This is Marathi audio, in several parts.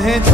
hand.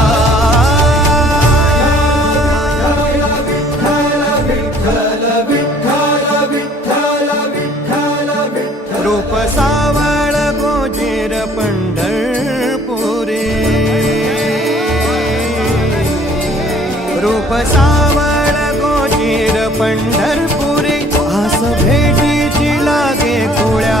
रूप सावळ गोचीर पंढरपुरी आस भेटीची लागे कुळ्या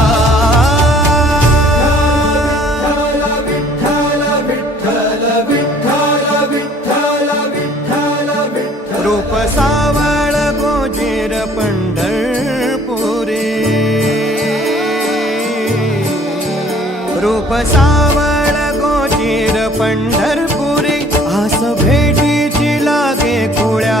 सावळ गोचीर पंढरपुरी आस भेटीची लागे कुळ्या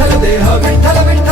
விட்டல தேக விட்டல விட்டல